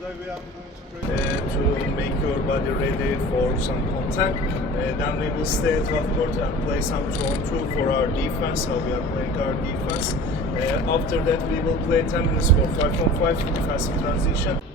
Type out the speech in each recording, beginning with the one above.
Today we are going to, uh, to make your body ready for some contact. Uh, then we will stay at half court and play some two on two for our defense. How we are playing our defense. Uh, after that, we will play 10 minutes for 5 on 5 defensive transition.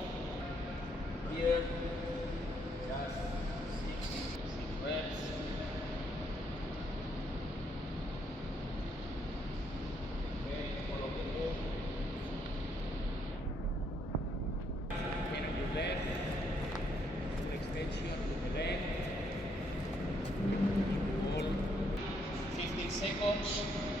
much.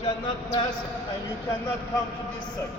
Cannot pass and you cannot come to this side.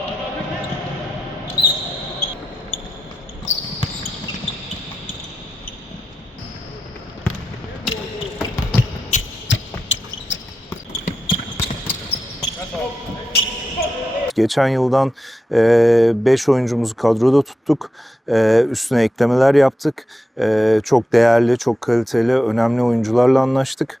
Geçen yıldan 5 oyuncumuzu kadroda tuttuk. E, üstüne eklemeler yaptık. E, çok değerli, çok kaliteli, önemli oyuncularla anlaştık.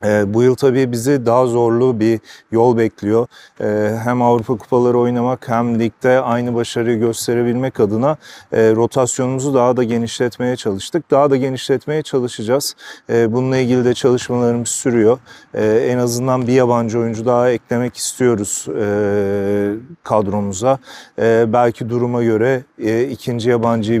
E, bu yıl tabii bizi daha zorlu bir yol bekliyor. E, hem Avrupa Kupaları oynamak hem ligde aynı başarıyı gösterebilmek adına e, rotasyonumuzu daha da genişletmeye çalıştık. Daha da genişletmeye çalışacağız. E, bununla ilgili de çalışmalarımız sürüyor. E, en azından bir yabancı oyuncu daha eklemek istiyoruz e, kadromuza. E, belki duruma göre e, ikinci yabancıyı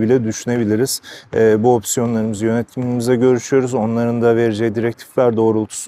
bile düşünebiliriz. E, bu opsiyonlarımızı yönetimimizle görüşüyoruz. Onların da vereceği direktifler doğrultusunda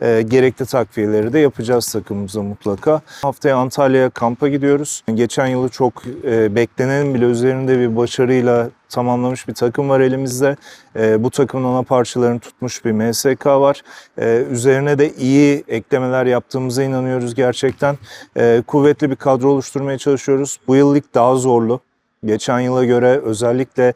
e, gerekli takviyeleri de yapacağız takımımıza mutlaka. Haftaya Antalya'ya kampa gidiyoruz. Geçen yılı çok e, beklenenin bile üzerinde bir başarıyla tamamlamış bir takım var elimizde. E, bu takımın ana parçalarını tutmuş bir MSK var. E, üzerine de iyi eklemeler yaptığımıza inanıyoruz gerçekten. E, kuvvetli bir kadro oluşturmaya çalışıyoruz. Bu yıl lig daha zorlu. Geçen yıla göre özellikle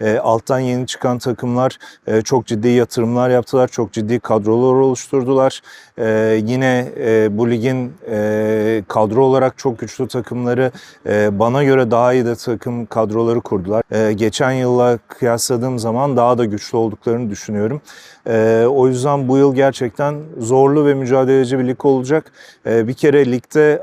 e, alttan yeni çıkan takımlar e, çok ciddi yatırımlar yaptılar, çok ciddi kadrolar oluşturdular. E, yine e, bu ligin e, kadro olarak çok güçlü takımları e, bana göre daha iyi de takım kadroları kurdular. E, geçen yılla kıyasladığım zaman daha da güçlü olduklarını düşünüyorum. E, o yüzden bu yıl gerçekten zorlu ve mücadeleci bir lig olacak. E, bir kere ligde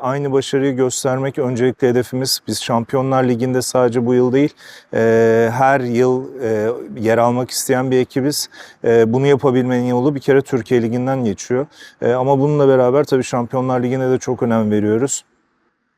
aynı başarıyı göstermek öncelikli hedefimiz. Biz Şampiyonlar Ligi'nde sadece bu yıl değil, e, her yıl e, yer almak isteyen bir ekibiz. E, bunu yapabilmenin yolu bir kere Türkiye Ligi'nden geçiyor. E, ama bununla beraber tabii Şampiyonlar Ligi'ne de çok önem veriyoruz.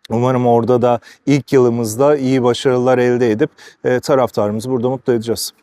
Umarım orada da ilk yılımızda iyi başarılar elde edip e, taraftarımızı burada mutlu edeceğiz.